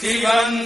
சிவன்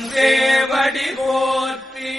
போற்றி.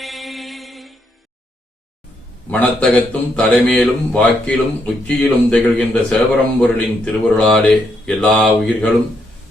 மனத்தகத்தும் தலைமையிலும் வாக்கிலும் உச்சியிலும் திகழ்கின்ற சிவபரம்பொருளின் திருவருளாலே எல்லா உயிர்களும்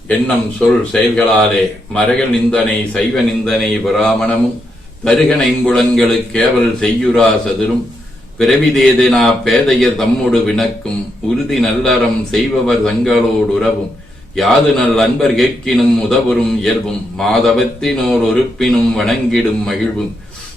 எண்ணம் சொல் செயல்களாலே மரகல் நிந்தனை சைவ நிந்தனை பிராமணமும் தருகன் கேவல் செய்யுரா சதுரும். பிறவிதேதனா பேதையர் தம்மோடு வினக்கும் உறுதி நல்லறம் செய்பவர் தங்களோடு உறவும். யாது நல் அன்பர் கேட்கினும் உதவரும் இயல்பும் மாதவத்தினோர் உறுப்பினும் வணங்கிடும் மகிழ்வும்.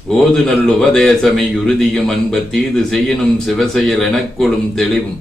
ஓது நல் உபதேசமை உறுதியும் அன்பர் தீது செய்யினும் சிவசெயல் எனக்கொள்ளும் தெளிவும்.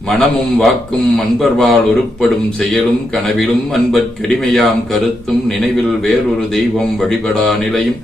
மனமும் வாக்கும் அன்பர்வால் உருப்படும் செயலும் கனவிலும் அன்பர் கடிமையாம் கருத்தும் நினைவில் வேறொரு தெய்வம் வழிபடா நிலையும்.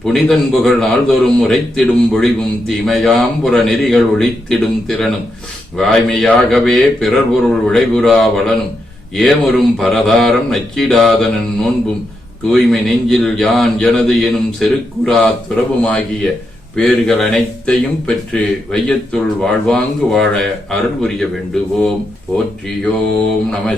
புனிதன் புகழ் நாள்தோறும் உரைத்திடும் ஒழிவும் தீமையாம் புற நெறிகள் ஒழித்திடும் திறனும். வாய்மையாகவே பிறர் பொருள் உழைபுறா வளனும். ஏமொரும் பரதாரம் நச்சிடாதனன் நோன்பும் தூய்மை நெஞ்சில் யான் எனது எனும் செருக்குரா துறவுமாகிய பேர்கள் அனைத்தையும் பெற்று வையத்துள் வாழ்வாங்கு வாழ அருள் புரிய வேண்டுவோம். போற்றியோம் நம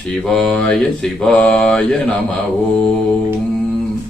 சிவாய சிவாய நம ஓம்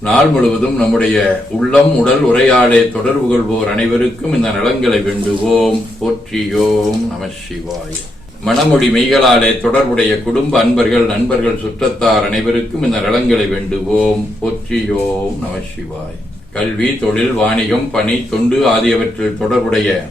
நாள் முழுவதும் நம்முடைய உள்ளம் உடல் உரையாடே தொடர்பு கொள்வோர் அனைவருக்கும் இந்த நலங்களை வேண்டுவோம். போற்றியோம் நம சிவாய. மனமொழி மெய்களாலே தொடர்புடைய குடும்ப அன்பர்கள் நண்பர்கள் சுற்றத்தார் அனைவருக்கும் இந்த நலங்களை வேண்டுவோம். போற்றியோம் நம சிவாய். கல்வி தொழில் வாணிகம் பணி தொண்டு ஆகியவற்றில் தொடர்புடைய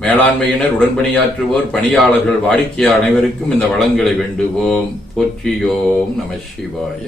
மேலாண்மையினர் உடன்பணியாற்றுவோர் பணியாளர்கள் வாடிக்கையாளர் அனைவருக்கும் இந்த வளங்களை வேண்டுவோம். போற்றியோம் நம சிவாய.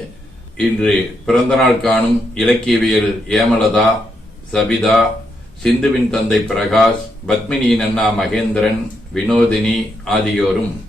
இன்று பிறந்தநாள் காணும் இலக்கியவியல் ஏமலதா சபிதா சிந்துவின் தந்தை பிரகாஷ் பத்மினியின் அண்ணா மகேந்திரன் வினோதினி ஆகியோரும்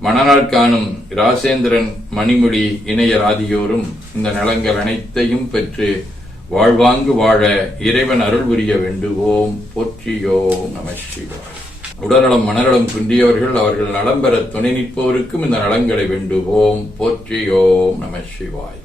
மணநாள் காணும் ராசேந்திரன் மணிமொழி இணையர் ஆகியோரும் இந்த நலங்கள் அனைத்தையும் பெற்று வாழ்வாங்கு வாழ இறைவன் அருள் புரிய வேண்டுவோம். போற்றியோம் நம சிவாய். உடல்நலம் மனநலம் குன்றியவர்கள் அவர்கள் நலம் பெற துணை நிற்போருக்கும் இந்த நலங்களை வேண்டுவோம். போற்றியோம் நம சிவாய்.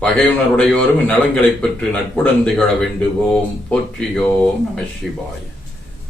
பகையுணருடையோரும் இந்நலங்களைப் பெற்று நட்புடன் திகழ வேண்டுவோம். போற்றியோம் நம சிவாய.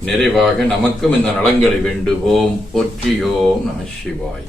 நிறைவாக நமக்கும் இந்த நலங்களை வேண்டுவோம். போற்றியோம் நம சிவாய.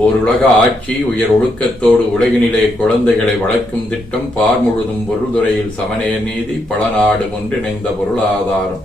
ஓருலக ஆட்சி உயர் ஒழுக்கத்தோடு உலகினிலே குழந்தைகளை வளர்க்கும் திட்டம் பார் முழுதும் பொருள்துறையில் சமநேய நீதி பல நாடு ஒன்றிணைந்த பொருளாதாரம்.